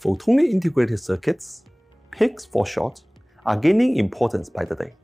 photonic integrated circuits, PICs for short, are gaining importance by the day.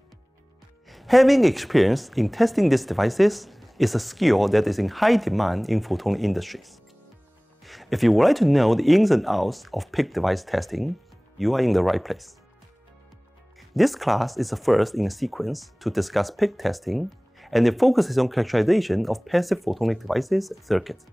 Having experience in testing these devices is a skill that is in high demand in photonic industries. If you would like to know the ins and outs of PIC device testing, you are in the right place. This class is the first in a sequence to discuss PIC testing, and it focuses on characterization of passive photonic devices and circuits.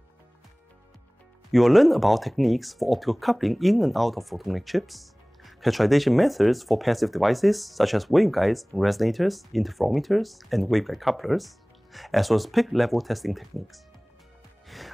You will learn about techniques for optical coupling in and out of photonic chips, characterization methods for passive devices such as waveguides, resonators, interferometers, and waveguide couplers, as well as PIC level testing techniques.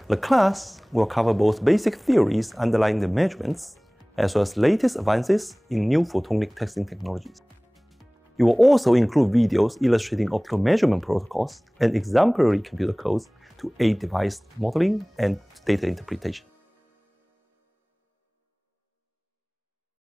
The class will cover both basic theories underlying the measurements, as well as latest advances in new photonic testing technologies. It will also include videos illustrating optical measurement protocols and exemplary computer codes to aid device modeling and data interpretation.